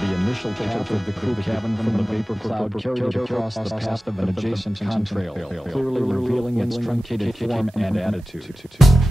The initial path of the crew cabin from the vapor cloud carried across the path of an adjacent contrail, clearly revealing its truncated form and attitude.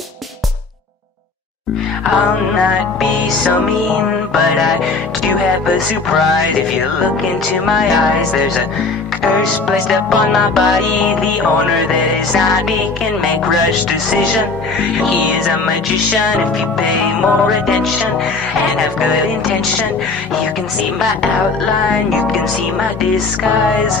There's a curse placed upon my body. The owner that is not me can make rush decision. He is a magician. If you pay more attention and have good intention, you can see my outline. You can see my disguise.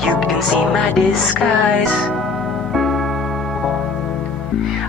You can see my disguise.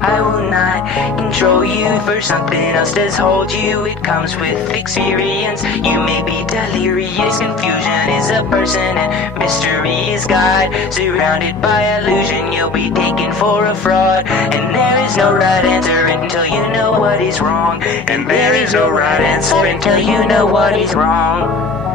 I will not control you for something else does hold you. It comes with experience. You may be delirious. Confusion is a person and mystery is God. Surrounded by illusion, you'll be taken for a fraud. And there is no right answer until you know what is wrong. And there is no right answer until you know what is wrong.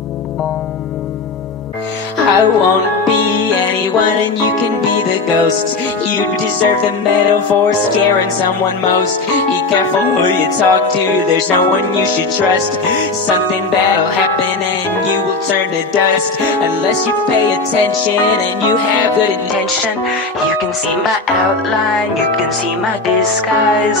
I won't be anyone and you can be the ghost. You deserve the medal for scaring someone most. Be careful who you talk to, there's no one you should trust. Something bad'll happen and you will turn to dust. Unless you pay attention and you have good intention. You can see my outline, you can see my disguise.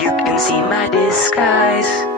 You can see my disguise.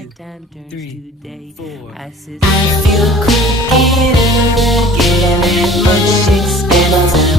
two, three, four. I feel cool and arrogant and much expensive.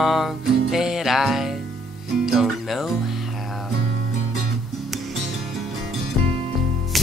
song that I don't know how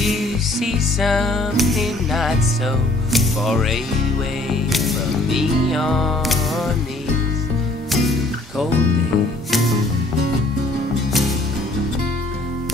You see something not so far away from me on these cold days.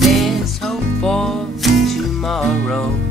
There's hope for tomorrow.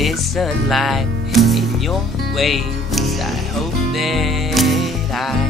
this sunlight in your ways. I hope that I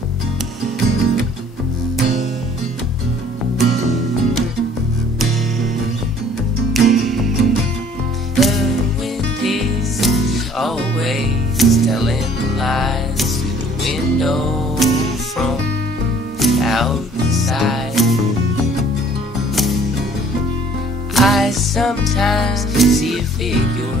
I sometimes see a figure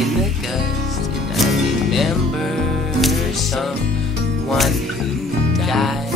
in the dust, and I remember someone who died.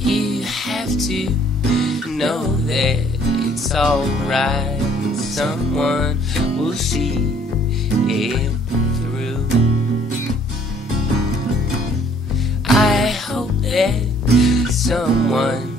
You have to know that it's alright, someone will see it through. I hope that someone